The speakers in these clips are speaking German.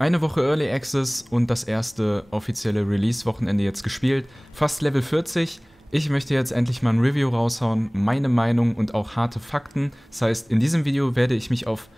Eine Woche Early Access und das erste offizielle Release-Wochenende jetzt gespielt. Fast Level 40. Ich möchte jetzt endlich mal ein Review raushauen, meine Meinung und auch harte Fakten. Das heißt, in diesem Video werde ich mich auf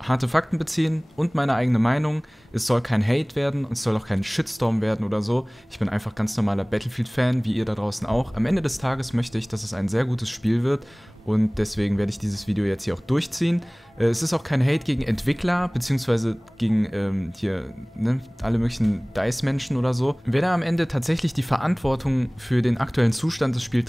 harte Fakten beziehen und meine eigene Meinung. Es soll kein Hate werden und es soll auch kein Shitstorm werden oder so. Ich bin einfach ganz normaler Battlefield-Fan, wie ihr da draußen auch. Am Ende des Tages möchte ich, dass es ein sehr gutes Spiel wird und deswegen werde ich dieses Video jetzt hier auch durchziehen. Äh, es ist auch kein Hate gegen Entwickler, beziehungsweise gegen ähm, hier ne, alle möglichen DICE-Menschen oder so. Wer da am Ende tatsächlich die Verantwortung für den aktuellen Zustand des Spiels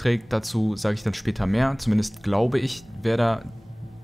trägt, dazu sage ich dann später mehr. Zumindest glaube ich, wer da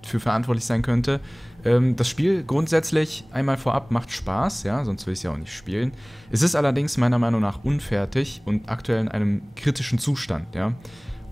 für verantwortlich sein könnte. Ähm, das Spiel grundsätzlich einmal vorab macht Spaß, ja, sonst will ich es ja auch nicht spielen. Es ist allerdings meiner Meinung nach unfertig und aktuell in einem kritischen Zustand, ja.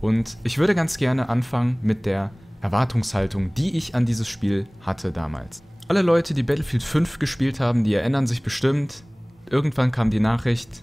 Und ich würde ganz gerne anfangen mit der Erwartungshaltung, die ich an dieses Spiel hatte damals. Alle Leute, die Battlefield 5 gespielt haben, die erinnern sich bestimmt, irgendwann kam die Nachricht,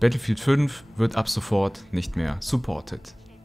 Battlefield 5 wird ab sofort nicht mehr supported.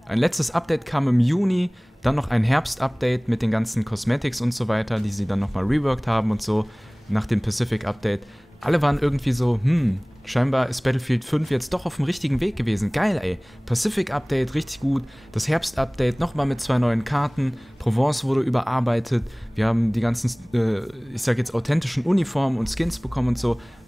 Ein letztes Update kam im Juni, dann noch ein Herbst-Update mit den ganzen Cosmetics und so weiter, die sie dann nochmal reworked haben und so, nach dem Pacific-Update. Alle waren irgendwie so, hm, scheinbar ist Battlefield 5 jetzt doch auf dem richtigen Weg gewesen. Geil, ey. Pacific-Update, richtig gut. Das Herbst-Update nochmal mit zwei neuen Karten. Provence wurde überarbeitet. Wir haben die ganzen, äh, ich sag jetzt, authentischen Uniformen und Skins bekommen und so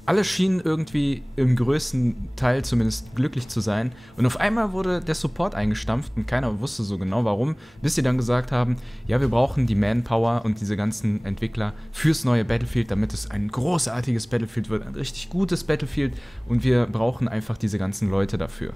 alle schienen irgendwie im größten Teil zumindest glücklich zu sein. Und auf einmal wurde der Support eingestampft und keiner wusste so genau warum, bis sie dann gesagt haben, ja, wir brauchen die Manpower und diese ganzen Entwickler fürs neue Battlefield, damit es ein großartiges Battlefield wird, ein richtig gutes Battlefield und wir brauchen einfach diese ganzen Leute dafür.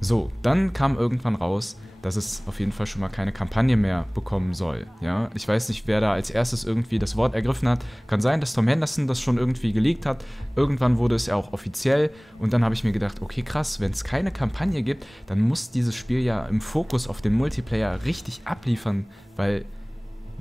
So, dann kam irgendwann raus, dass es auf jeden Fall schon mal keine Kampagne mehr bekommen soll. Ja, ich weiß nicht, wer da als erstes irgendwie das Wort ergriffen hat. Kann sein, dass Tom Henderson das schon irgendwie geleakt hat. Irgendwann wurde es ja auch offiziell und dann habe ich mir gedacht, okay, krass, wenn es keine Kampagne gibt, dann muss dieses Spiel ja im Fokus auf den Multiplayer richtig abliefern, weil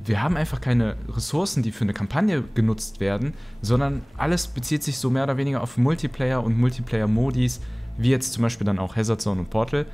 wir haben einfach keine Ressourcen, die für eine Kampagne genutzt werden, sondern alles bezieht sich so mehr oder weniger auf Multiplayer und Multiplayer-Modis, wie jetzt zum Beispiel dann auch Hazard Zone und Portal.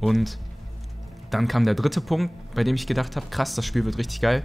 Und dann kam der dritte Punkt, bei dem ich gedacht habe, krass, das Spiel wird richtig geil.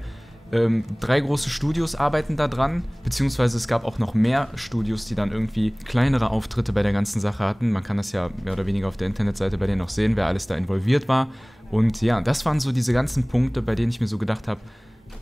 Ähm, drei große Studios arbeiten da dran, beziehungsweise es gab auch noch mehr Studios, die dann irgendwie kleinere Auftritte bei der ganzen Sache hatten. Man kann das ja mehr oder weniger auf der Internetseite bei denen noch sehen, wer alles da involviert war. Und ja, das waren so diese ganzen Punkte, bei denen ich mir so gedacht habe,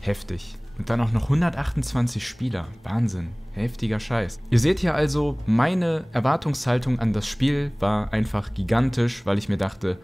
heftig. Und dann auch noch 128 Spieler. Wahnsinn. Heftiger Scheiß. Ihr seht hier also, meine Erwartungshaltung an das Spiel war einfach gigantisch, weil ich mir dachte,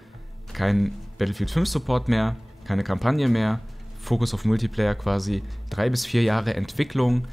kein Battlefield 5 Support mehr, keine Kampagne mehr, Fokus auf Multiplayer quasi, drei bis vier Jahre Entwicklung,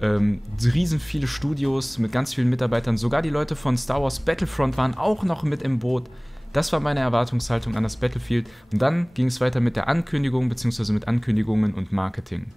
ähm, riesen viele Studios mit ganz vielen Mitarbeitern, sogar die Leute von Star Wars Battlefront waren auch noch mit im Boot. Das war meine Erwartungshaltung an das Battlefield und dann ging es weiter mit der Ankündigung bzw. mit Ankündigungen und Marketing.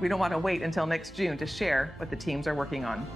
We don't want to wait until next June to share what the teams are working on.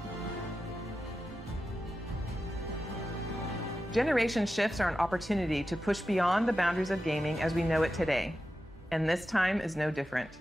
Generation shifts are an opportunity to push beyond the boundaries of gaming as we know it today, and this time is no different.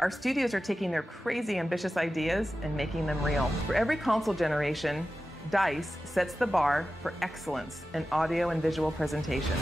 Our studios are taking their crazy ambitious ideas and making them real. For every console generation, DICE sets the bar for excellence in audio and visual presentation.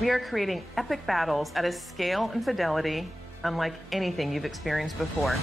We are creating epic battles at a scale and fidelity unlike anything you've experienced before.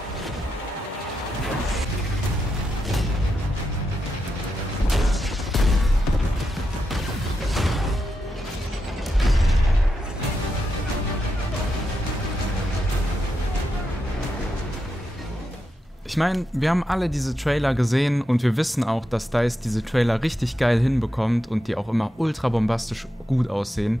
Ich meine, wir haben alle diese Trailer gesehen und wir wissen auch, dass DICE diese Trailer richtig geil hinbekommt und die auch immer ultra bombastisch gut aussehen.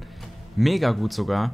Mega gut sogar.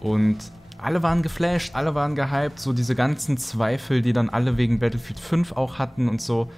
Und alle waren geflasht, alle waren gehypt, so diese ganzen Zweifel, die dann alle wegen Battlefield 5 auch hatten und so.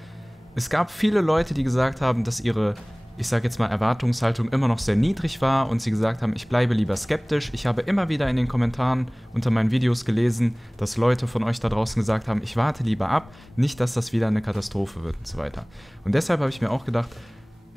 Es gab viele Leute, die gesagt haben, dass ihre ich sage jetzt mal, Erwartungshaltung immer noch sehr niedrig war und sie gesagt haben, ich bleibe lieber skeptisch. Ich habe immer wieder in den Kommentaren unter meinen Videos gelesen, dass Leute von euch da draußen gesagt haben, ich warte lieber ab, nicht, dass das wieder eine Katastrophe wird und so weiter. Und deshalb habe ich mir auch gedacht,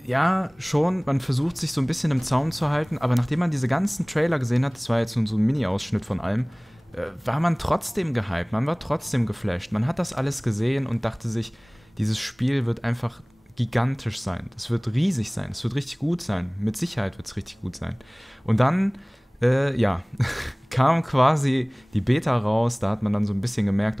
ja, schon, man versucht sich so ein bisschen im Zaum zu halten, aber nachdem man diese ganzen Trailer gesehen hat, das war jetzt so ein Mini-Ausschnitt von allem, äh, war man trotzdem gehypt, man war trotzdem geflasht. Man hat das alles gesehen und dachte sich, dieses Spiel wird einfach gigantisch sein. Das wird riesig sein. Es wird richtig gut sein. Mit Sicherheit wird es richtig gut sein. Und dann, äh, ja, kam quasi die Beta raus. Da hat man dann so ein bisschen gemerkt,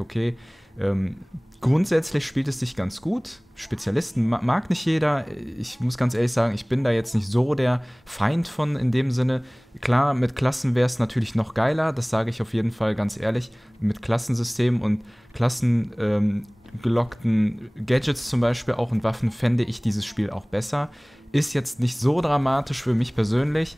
okay, ähm, grundsätzlich spielt es sich ganz gut. Spezialisten mag nicht jeder. Ich muss ganz ehrlich sagen, ich bin da jetzt nicht so der Feind von in dem Sinne. Klar, mit Klassen wäre es natürlich noch geiler, das sage ich auf jeden Fall ganz ehrlich. Mit Klassensystem und klassengelockten ähm, Gadgets zum Beispiel auch und Waffen fände ich dieses Spiel auch besser. Ist jetzt nicht so dramatisch für mich persönlich.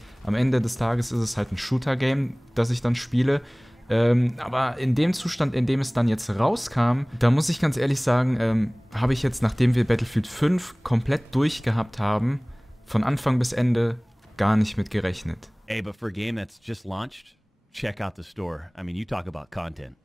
Am Ende des Tages ist es halt ein Shooter-Game, das ich dann spiele. Ähm, aber in dem Zustand, in dem es dann jetzt rauskam, da muss ich ganz ehrlich sagen, ähm, habe ich jetzt, nachdem wir Battlefield 5 komplett durchgehabt haben, von Anfang bis Ende gar nicht mit gerechnet. Hey, but for a game that's just launched, check out the store. I mean, you talk about content.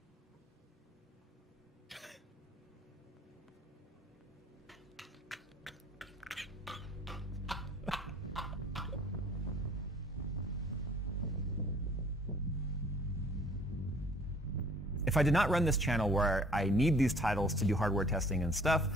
If I did not run this channel where I need these titles to do hardware testing and stuff,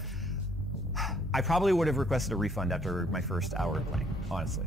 I probably would have requested a refund after my first hour of playing, honestly.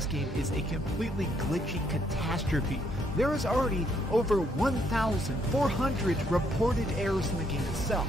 This game is a completely glitchy catastrophe. There is already over 1,400 reported errors in the game itself.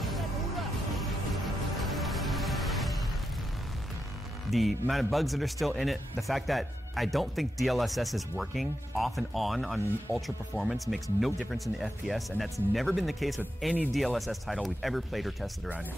The amount of bugs that are still in it, the fact that I don't think DLSS is working off and on on ultra performance makes no difference in the FPS, and that's never been the case with any DLSS title we've ever played or tested around here.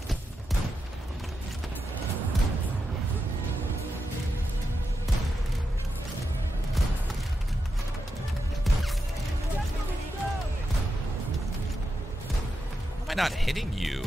I not hitting you?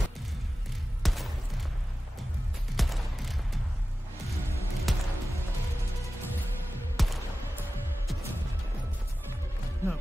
No.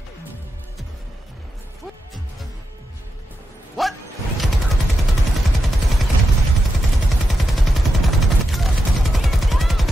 What?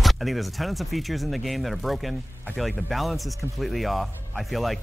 I think there's a tons of features in the game that are broken. I feel like the balance is completely off. I feel like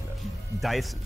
DICE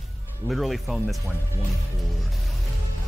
literally phoned this one. One, four,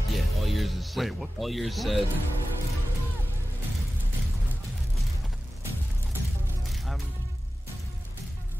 yeah, all yours is said. Wait, what? All yours said. I'm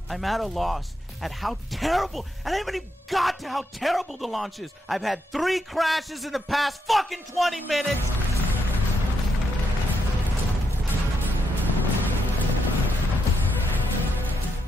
I'm at a loss at how terrible and I haven't even got to how terrible the launch is. I've had three crashes in the past fucking 20 minutes.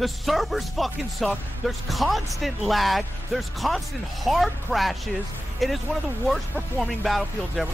The servers fucking suck. There's constant lag. There's constant hard crashes. It is one of the worst performing battlefields ever.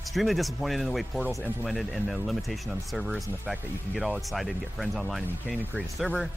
Extremely disappointed in the way Portal's implemented and the limitation on servers and the fact that you can get all excited and get friends online and you can't even create a server.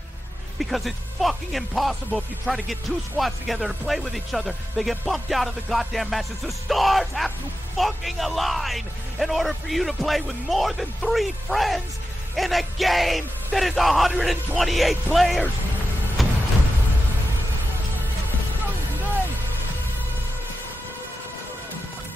Because it's fucking impossible if you try to get two squads together to play with each other. They get bumped out of the goddamn matches. The stars have to fucking align in order for you to play with more than three friends in a game that is 128 players.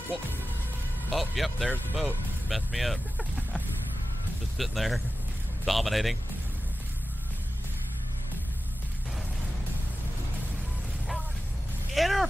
Whoa. Oh, yep, there's the boat. Messed me up. Just sitting there, dominating.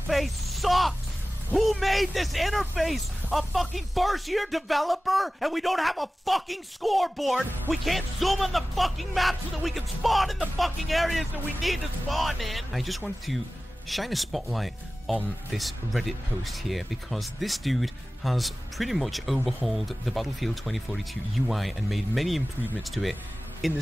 Interface sucks. Who made this interface? A fucking first year developer? And we don't have a fucking scoreboard. We can't zoom on the fucking map so that we can spawn in the fucking areas that we need to spawn in. I just want to shine a spotlight on this Reddit post here because this dude has pretty much overhauled the Battlefield 2042 UI and made many improvements to it in the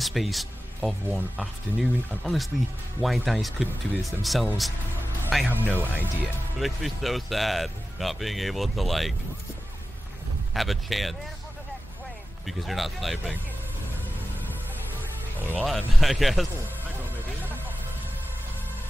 space of one afternoon. And honestly, why DICE couldn't do this themselves I have no idea. It makes me so sad not being able to like have a chance because you're not sniping. Well, we won, I guess.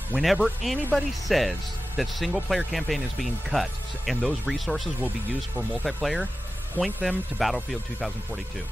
Whenever anybody says that single player campaign is being cut and those resources will be used for multiplayer, point them to Battlefield 2042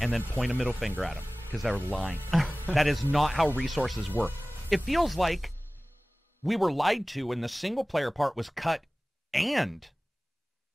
and then point a middle finger at them because they're lying. that is not how resources work. It feels like we were lied to when the single player part was cut and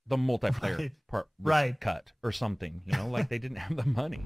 the multiplayer Right. part was Right. cut or something, you know, like they didn't have the money.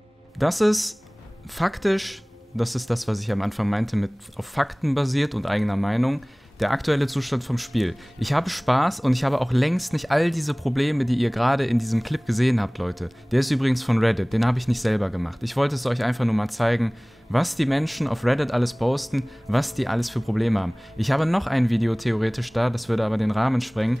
Das ist faktisch, das ist das, was ich am Anfang meinte, mit auf Fakten basiert und eigener Meinung, der aktuelle Zustand vom Spiel. Ich habe Spaß und ich habe auch längst nicht all diese Probleme, die ihr gerade in diesem Clip gesehen habt, Leute. Der ist übrigens von Reddit, den habe ich nicht selber gemacht. Ich wollte es euch einfach nur mal zeigen, was die Menschen auf Reddit alles posten, was die alles für Probleme haben. Ich habe noch ein Video theoretisch da, das würde aber den Rahmen sprengen,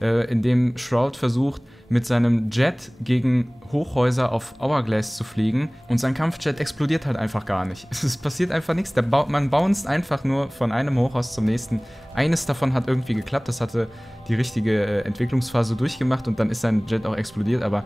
äh, in dem Shroud versucht, mit seinem Jet gegen Hochhäuser auf Hourglass zu fliegen und sein Kampfjet explodiert halt einfach gar nicht. Es passiert einfach nichts. Ba man bounced einfach nur von einem Hochhaus zum nächsten. Eines davon hat irgendwie geklappt, das hatte die richtige äh, Entwicklungsphase durchgemacht und dann ist sein Jet auch explodiert, aber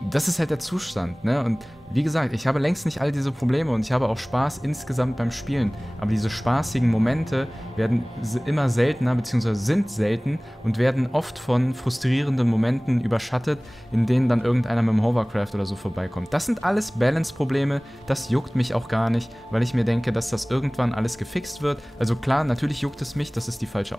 das ist halt der Zustand, ne? Und wie gesagt, ich habe längst nicht all diese Probleme und ich habe auch Spaß insgesamt beim Spielen. Aber diese spaßigen Momente werden immer seltener, beziehungsweise sind selten und werden oft von frustrierenden Momenten überschattet, in denen dann irgendeiner mit dem Hovercraft oder so vorbeikommt. Das sind alles Balance-Probleme, das juckt mich auch gar nicht, weil ich mir denke, dass das irgendwann alles gefixt wird. Also klar, natürlich juckt es mich, das ist die falsche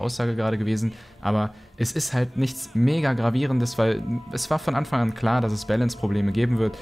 Aussage gerade gewesen, aber es ist halt nichts mega gravierendes, weil es war von Anfang an klar, dass es Balance-Probleme geben wird.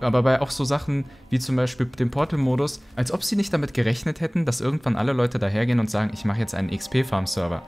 Aber bei auch so Sachen wie zum Beispiel dem Portal-Modus, als ob sie nicht damit gerechnet hätten, dass irgendwann alle Leute dahergehen und sagen, ich mache jetzt einen XP-Farm-Server.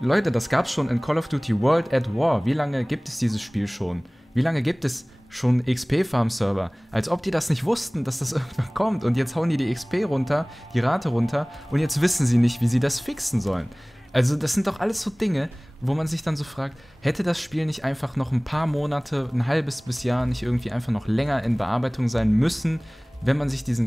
Leute, das gab's schon in Call of Duty World at War. Wie lange gibt es dieses Spiel schon? Wie lange gibt es schon XP-Farm-Server? Als ob die das nicht wussten, dass das irgendwann kommt. Und jetzt hauen die die XP runter, die Rate runter und jetzt wissen sie nicht, wie sie das fixen sollen. Also das sind doch alles so Dinge, wo man sich dann so fragt, hätte das Spiel nicht einfach noch ein paar Monate, ein halbes bis Jahr nicht irgendwie einfach noch länger in Bearbeitung sein müssen, wenn man sich diesen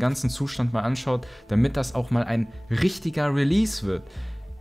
ganzen Zustand mal anschaut, damit das auch mal ein richtiger Release wird.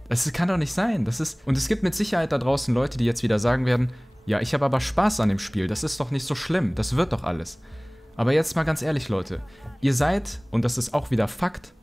Das kann doch nicht sein. Das ist und es gibt mit Sicherheit da draußen Leute, die jetzt wieder sagen werden, ja, ich habe aber Spaß an dem Spiel. Das ist doch nicht so schlimm. Das wird doch alles. Aber jetzt mal ganz ehrlich, Leute, ihr seid und das ist auch wieder Fakt,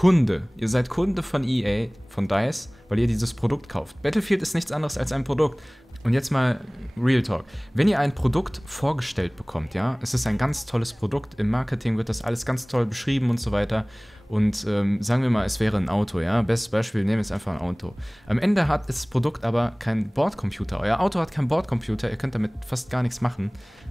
Kunde. Ihr seid Kunde von EA, von DICE, weil ihr dieses Produkt kauft. Battlefield ist nichts anderes als ein Produkt. Und jetzt mal Real Talk. Wenn ihr ein Produkt vorgestellt bekommt, ja, es ist ein ganz tolles Produkt, im Marketing wird das alles ganz toll beschrieben und so weiter. Und ähm, sagen wir mal, es wäre ein Auto, ja. Bestes Beispiel, nehmen wir jetzt einfach ein Auto. Am Ende hat das Produkt aber keinen Bordcomputer. Euer Auto hat keinen Bordcomputer, ihr könnt damit fast gar nichts machen.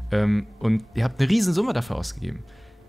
Ähm, und ihr habt eine Riesensumme dafür ausgegeben.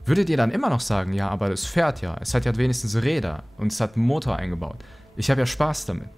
Würdet ihr dann immer noch sagen, ja, aber es fährt ja, es hat ja wenigstens Räder und es hat einen Motor eingebaut. Ich habe ja Spaß damit.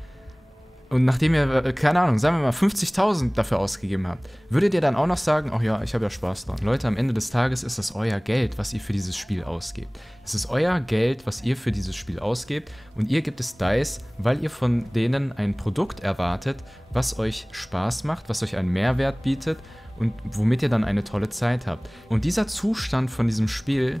Und nachdem ihr, äh, keine Ahnung, sagen wir mal 50.000 dafür ausgegeben habt, würdet ihr dann auch noch sagen, ach ja, ich habe ja Spaß dran. Leute, am Ende des Tages ist das euer Geld, was ihr für dieses Spiel ausgebt. Es ist euer Geld, was ihr für dieses Spiel ausgebt und ihr gebt es DICE, weil ihr von denen ein Produkt erwartet, was euch Spaß macht, was euch einen Mehrwert bietet und womit ihr dann eine tolle Zeit habt. Und dieser Zustand von diesem Spiel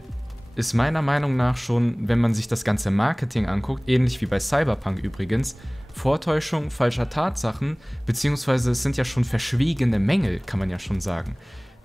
ist meiner Meinung nach schon, wenn man sich das ganze Marketing anguckt, ähnlich wie bei Cyberpunk übrigens, Vortäuschung falscher Tatsachen, beziehungsweise es sind ja schon verschwiegene Mängel, kann man ja schon sagen.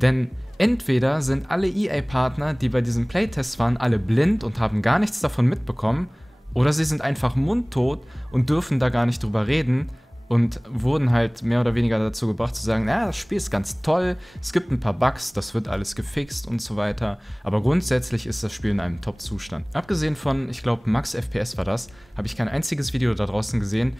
Denn entweder sind alle EA-Partner, die bei diesem Playtest waren, alle blind und haben gar nichts davon mitbekommen, oder sie sind einfach mundtot und dürfen da gar nicht drüber reden und wurden halt mehr oder weniger dazu gebracht zu sagen, naja, das Spiel ist ganz toll, es gibt ein paar Bugs, das wird alles gefixt und so weiter, aber grundsätzlich ist das Spiel in einem Top-Zustand. Abgesehen von, ich glaube, Max FPS war das, habe ich kein einziges Video da draußen gesehen,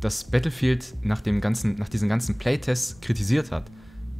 das Battlefield nach, dem ganzen, nach diesen ganzen Playtests kritisiert hat.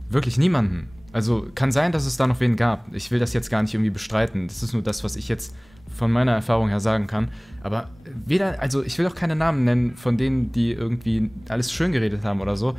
Wirklich niemanden. Also kann sein, dass es da noch wen gab. Ich will das jetzt gar nicht irgendwie bestreiten. Das ist nur das, was ich jetzt von meiner Erfahrung her sagen kann. Aber weder, also ich will auch keine Namen nennen von denen, die irgendwie alles schön geredet haben oder so.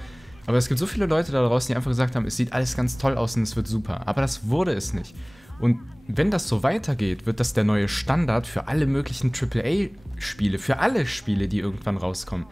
Aber es gibt so viele Leute da draußen, die einfach gesagt haben, es sieht alles ganz toll aus und es wird super. Aber das wurde es nicht. Und wenn das so weitergeht, wird das der neue Standard für alle möglichen AAA-Spiele, für alle Spiele, die irgendwann rauskommen.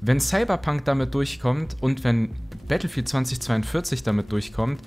Wenn Cyberpunk damit durchkommt und wenn Battlefield 2042 damit durchkommt,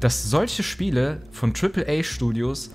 dass solche Spiele von AAA-Studios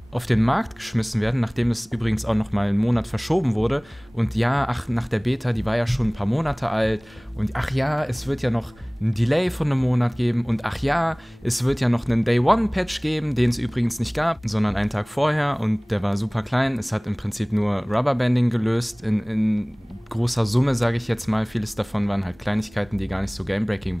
auf den Markt geschmissen werden, nachdem es übrigens auch noch mal einen Monat verschoben wurde. Und ja, ach, nach der Beta, die war ja schon ein paar Monate alt. Und ach ja, es wird ja noch ein Delay von einem Monat geben. Und ach ja, es wird ja noch einen Day One Patch geben, den es übrigens nicht gab, sondern einen Tag vorher. Und der war super klein. Es hat im Prinzip nur Rubberbanding gelöst in, in großer Summe, sage ich jetzt mal. Vieles davon waren halt Kleinigkeiten, die gar nicht so gamebreaking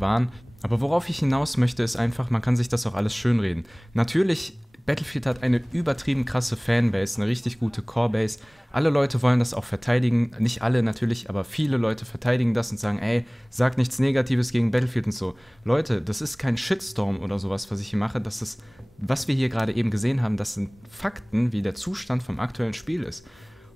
waren. Aber worauf ich hinaus möchte, ist einfach, man kann sich das auch alles schönreden. Natürlich, Battlefield hat eine übertrieben krasse Fanbase, eine richtig gute Corebase. Alle Leute wollen das auch verteidigen. Nicht alle natürlich, aber viele Leute verteidigen das und sagen, ey, sag nichts Negatives gegen Battlefield und so. Leute, das ist kein Shitstorm oder sowas, was ich hier mache. Das ist, was wir hier gerade eben gesehen haben, das sind Fakten, wie der Zustand vom aktuellen Spiel ist.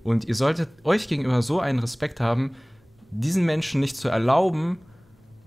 Und ihr solltet euch gegenüber so einen Respekt haben, diesen Menschen nicht zu erlauben,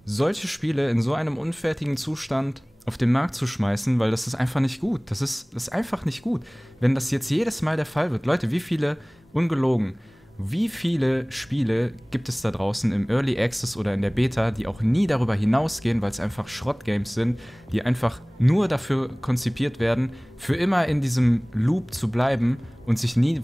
solche Spiele in so einem unfertigen Zustand auf den Markt zu schmeißen, weil das ist einfach nicht gut. Das ist, das ist einfach nicht gut. Wenn das jetzt jedes Mal der Fall wird, Leute, wie viele, ungelogen, wie viele Spiele gibt es da draußen im Early Access oder in der Beta, die auch nie darüber hinausgehen, weil es einfach Schrottgames sind, die einfach nur dafür konzipiert werden, für immer in diesem Loop zu bleiben und sich nie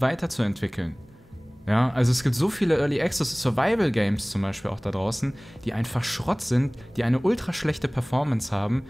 weiterzuentwickeln. Ja, also es gibt so viele Early Access Survival Games zum Beispiel auch da draußen, die einfach Schrott sind, die eine ultra schlechte Performance haben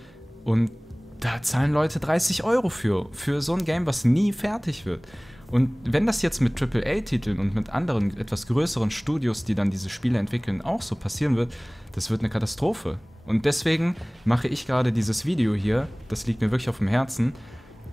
und da zahlen Leute 30 Euro für, für so ein Game, was nie fertig wird. Und wenn das jetzt mit AAA-Titeln und mit anderen etwas größeren Studios, die dann diese Spiele entwickeln, auch so passieren wird, das wird eine Katastrophe. Und deswegen mache ich gerade dieses Video hier, das liegt mir wirklich auf dem Herzen,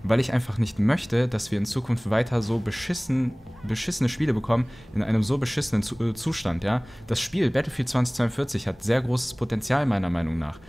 weil ich einfach nicht möchte, dass wir in Zukunft weiter so beschissen, beschissene Spiele bekommen, in einem so beschissenen äh, Zustand, ja. Das Spiel Battlefield 2042 hat sehr großes Potenzial meiner Meinung nach.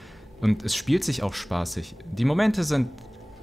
Und es spielt sich auch spaßig. Die Momente sind,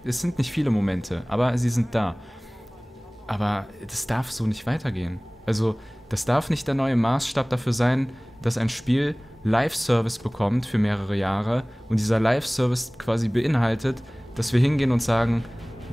es sind nicht viele Momente, aber sie sind da. Aber das darf so nicht weitergehen. Also, das darf nicht der neue Maßstab dafür sein, dass ein Spiel Live-Service bekommt für mehrere Jahre und dieser Live-Service quasi beinhaltet, dass wir hingehen und sagen,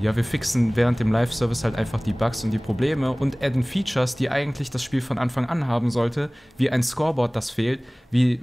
ja, wir fixen während dem Live-Service halt einfach die Bugs und die Probleme und adden Features, die eigentlich das Spiel von Anfang an haben sollte, wie ein Scoreboard, das fehlt, wie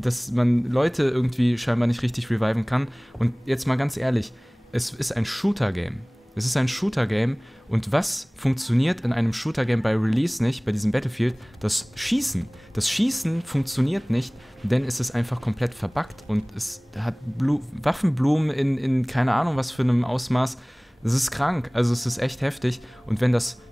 dass man Leute irgendwie scheinbar nicht richtig reviven kann. Und jetzt mal ganz ehrlich, es ist ein Shooter-Game. Es ist ein Shooter-Game und was funktioniert in einem Shooter-Game bei Release nicht, bei diesem Battlefield? Das Schießen. Das Schießen funktioniert nicht, denn es ist einfach komplett verbuggt und es hat Blu Waffenblumen in, in keine Ahnung was für einem Ausmaß. Es ist krank, also es ist echt heftig. Und wenn das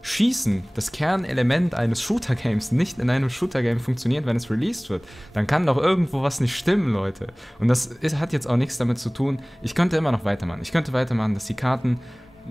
Schießen, das Kernelement eines Shooter-Games, nicht in einem Shooter-Game funktioniert, wenn es released wird, dann kann doch irgendwo was nicht stimmen, Leute. Und das ist, hat jetzt auch nichts damit zu tun. Ich könnte immer noch weitermachen. Ich könnte weitermachen, dass die Karten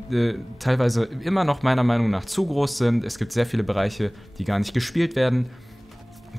äh, teilweise immer noch meiner Meinung nach zu groß sind. Es gibt sehr viele Bereiche, die gar nicht gespielt werden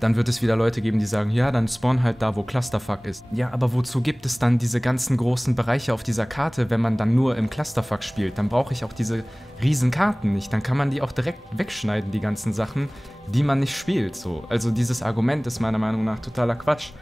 dann wird es wieder Leute geben, die sagen, ja, dann spawn halt da, wo Clusterfuck ist. Ja, aber wozu gibt es dann diese ganzen großen Bereiche auf dieser Karte, wenn man dann nur im Clusterfuck spielt? Dann brauche ich auch diese riesen Karten nicht. Dann kann man die auch direkt wegschneiden, die ganzen Sachen, die man nicht spielt. So. Also dieses Argument ist meiner Meinung nach totaler Quatsch.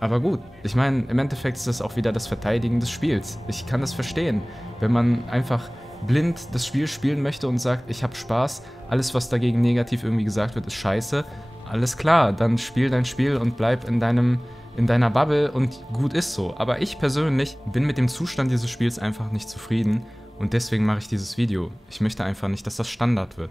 Aber gut, ich meine, im Endeffekt ist das auch wieder das Verteidigen des Spiels. Ich kann das verstehen, wenn man einfach blind das Spiel spielen möchte und sagt, ich habe Spaß, alles, was dagegen negativ irgendwie gesagt wird, ist scheiße, alles klar, dann spiel dein Spiel und bleib in deinem in deiner Bubble und gut ist so. Aber ich persönlich bin mit dem Zustand dieses Spiels einfach nicht zufrieden und deswegen mache ich dieses Video. Ich möchte einfach nicht, dass das Standard wird.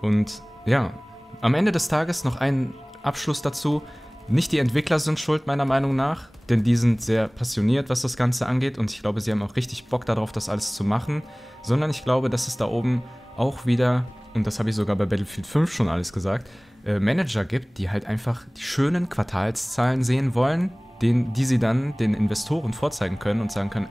Und ja, am Ende des Tages noch ein Abschluss dazu. Nicht die Entwickler sind schuld, meiner Meinung nach, denn die sind sehr passioniert, was das Ganze angeht und ich glaube, sie haben auch richtig Bock darauf, das alles zu machen, sondern ich glaube, dass es da oben auch wieder, und das habe ich sogar bei Battlefield 5 schon alles gesagt, äh, Manager gibt, die halt einfach die schönen Quartalszahlen sehen wollen, den, die sie dann den Investoren vorzeigen können und sagen können,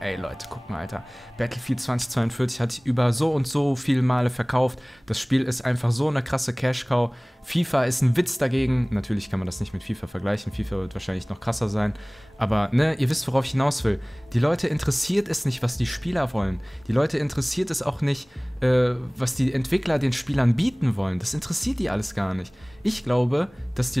ey Leute, guck mal, Alter, Battlefield 2042 hat über so und so viele Male verkauft, das Spiel ist einfach so eine krasse Cash-Cow, FIFA ist ein Witz dagegen, natürlich kann man das nicht mit FIFA vergleichen, FIFA wird wahrscheinlich noch krasser sein, aber ne, ihr wisst, worauf ich hinaus will. Die Leute interessiert es nicht, was die Spieler wollen. Die Leute interessiert es auch nicht, äh, was die Entwickler den Spielern bieten wollen. Das interessiert die alles gar nicht. Ich glaube, dass die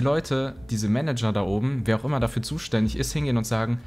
Leute, diese Manager da oben, wer auch immer dafür zuständig ist, hingehen und sagen,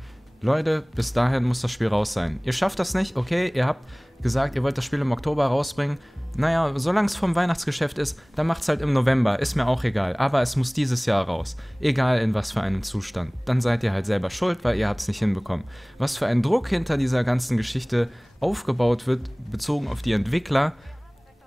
Leute, bis dahin muss das Spiel raus sein. Ihr schafft das nicht, okay, ihr habt gesagt, ihr wollt das Spiel im Oktober rausbringen. Naja, solange es vom Weihnachtsgeschäft ist, dann macht es halt im November, ist mir auch egal. Aber es muss dieses Jahr raus. Egal in was für einem Zustand. Dann seid ihr halt selber schuld, weil ihr es nicht hinbekommen. Was für ein Druck hinter dieser ganzen Geschichte aufgebaut wird, bezogen auf die Entwickler,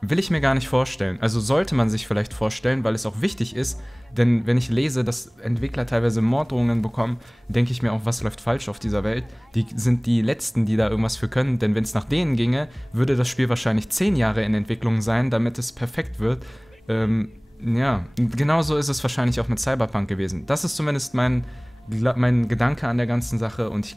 will ich mir gar nicht vorstellen. Also sollte man sich vielleicht vorstellen, weil es auch wichtig ist, denn wenn ich lese, dass Entwickler teilweise Morddrohungen bekommen, denke ich mir auch, was läuft falsch auf dieser Welt. Die sind die Letzten, die da irgendwas für können, denn wenn es nach denen ginge, würde das Spiel wahrscheinlich zehn Jahre in Entwicklung sein, damit es perfekt wird. Ähm, ja, genauso ist es wahrscheinlich auch mit Cyberpunk gewesen. Das ist zumindest mein mein Gedanke an der ganzen Sache und ich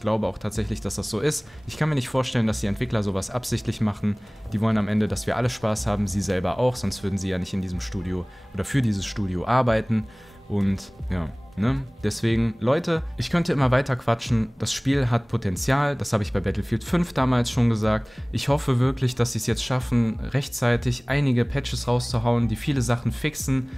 glaube auch tatsächlich, dass das so ist. Ich kann mir nicht vorstellen, dass die Entwickler sowas absichtlich machen. Die wollen am Ende, dass wir alle Spaß haben, sie selber auch, sonst würden sie ja nicht in diesem Studio oder für dieses Studio arbeiten. Und ja, Ne? Deswegen, Leute, ich könnte immer weiter quatschen. Das Spiel hat Potenzial, das habe ich bei Battlefield 5 damals schon gesagt. Ich hoffe wirklich, dass sie es jetzt schaffen, rechtzeitig einige Patches rauszuhauen, die viele Sachen fixen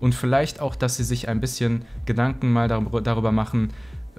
und vielleicht auch, dass sie sich ein bisschen Gedanken mal darüber machen,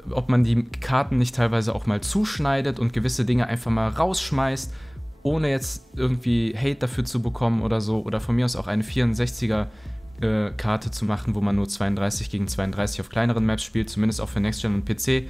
ob man die Karten nicht teilweise auch mal zuschneidet und gewisse Dinge einfach mal rausschmeißt, ohne jetzt irgendwie Hate dafür zu bekommen oder so. Oder von mir aus auch eine 64er äh, Karte zu machen, wo man nur 32 gegen 32 auf kleineren Maps spielt, zumindest auch für Next Gen und PC.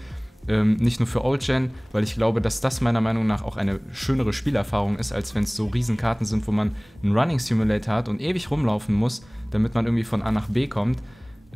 Ähm, nicht nur für Old Gen, weil ich glaube, dass das meiner Meinung nach auch eine schönere Spielerfahrung ist, als wenn es so riesen Karten sind, wo man einen Running Simulator hat und ewig rumlaufen muss, damit man irgendwie von A nach B kommt.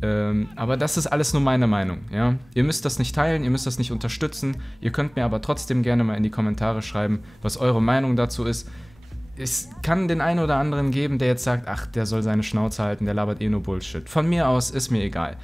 Ähm, aber das ist alles nur meine Meinung. Ja? Ihr müsst das nicht teilen, ihr müsst das nicht unterstützen. Ihr könnt mir aber trotzdem gerne mal in die Kommentare schreiben, was eure Meinung dazu ist es kann den einen oder anderen geben, der jetzt sagt, ach, der soll seine Schnauze halten, der labert eh nur Bullshit. Von mir aus ist mir egal.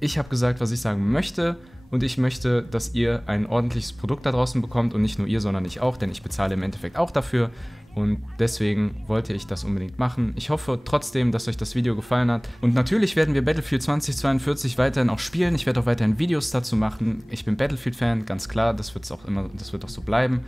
Ich habe gesagt, was ich sagen möchte und ich möchte, dass ihr ein ordentliches Produkt da draußen bekommt und nicht nur ihr, sondern ich auch, denn ich bezahle im Endeffekt auch dafür und deswegen wollte ich das unbedingt machen. Ich hoffe trotzdem, dass euch das Video gefallen hat und natürlich werden wir Battlefield 2042 weiterhin auch spielen. Ich werde auch weiterhin Videos dazu machen. Ich bin Battlefield-Fan, ganz klar, das wird auch immer, das wird auch so bleiben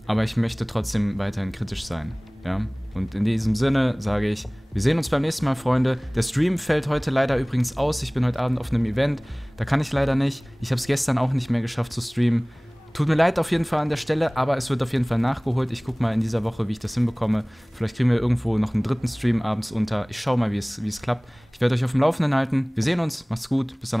aber ich möchte trotzdem weiterhin kritisch sein. Ja? Und in diesem Sinne sage ich, wir sehen uns beim nächsten Mal, Freunde. Der Stream fällt heute leider übrigens aus. Ich bin heute Abend auf einem Event. Da kann ich leider nicht. Ich habe es gestern auch nicht mehr geschafft zu streamen. Tut mir leid auf jeden Fall an der Stelle, aber es wird auf jeden Fall nachgeholt. Ich gucke mal in dieser Woche, wie ich das hinbekomme. Vielleicht kriegen wir irgendwo noch einen dritten Stream abends unter. Ich schaue mal, wie es, wie es klappt. Ich werde euch auf dem Laufenden halten. Wir sehen uns. Macht's gut. Bis dann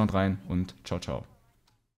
und rein und ciao, ciao.